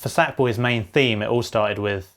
For Sackboy's main theme, it all started with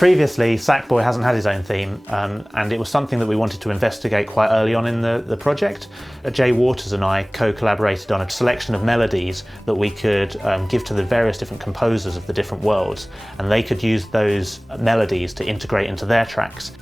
Previously, Sackboy hasn't had his own theme, um, and it was something that we wanted to investigate quite early on in the, the project. Uh, Jay Waters and I co-collaborated on a selection of melodies that we could um, give to the various different composers of the different worlds, and they could use those melodies to integrate into their tracks.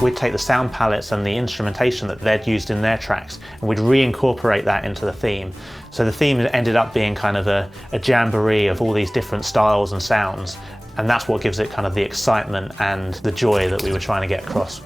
We'd take the sound palettes and the instrumentation that they'd used in their tracks and we'd reincorporate that into the theme. So the theme ended up being kind of a, a jamboree of all these different styles and sounds and that's what gives it kind of the excitement and the joy that we were trying to get across.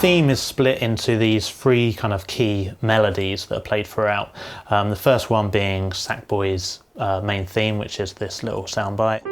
Theme is split into these three kind of key melodies that are played throughout. Um, the first one being Sackboy's uh, main theme, which is this little soundbite.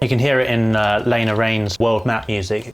You can hear it in uh, Lena Raine's world map music.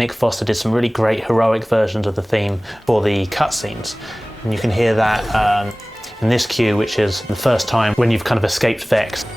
Nick Foster did some really great heroic versions of the theme for the cutscenes. And you can hear that um, in this cue, which is the first time when you've kind of escaped Vex.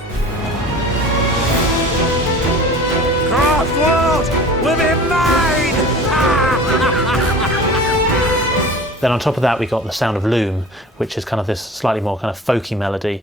Then on top of that, we got the sound of loom, which is kind of this slightly more kind of folky melody.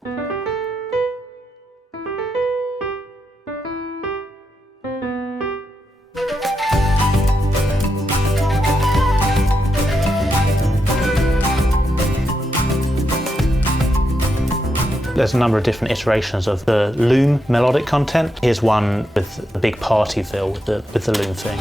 There's a number of different iterations of the loom melodic content. Here's one with a big party feel with the, with the loom thing.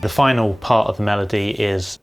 The final part of the melody is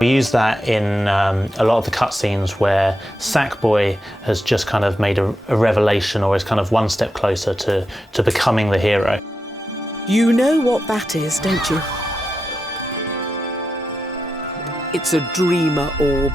We use that in um, a lot of the cutscenes where Sackboy has just kind of made a, a, revelation or is kind of one step closer to, to becoming the hero. You know what that is, don't you? It's a dreamer orb,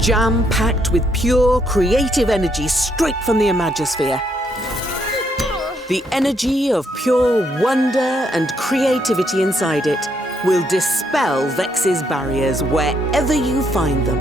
jam packed with pure creative energy straight from the Imagosphere. The energy of pure wonder and creativity inside it will dispel Vex's barriers wherever you find them.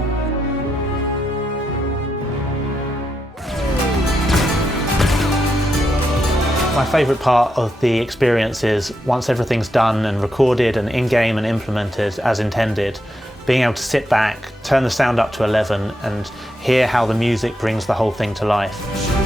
My favourite part of the experience is once everything's done and recorded and in-game and implemented as intended, being able to sit back, turn the sound up to 11 and hear how the music brings the whole thing to life.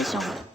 英雄了。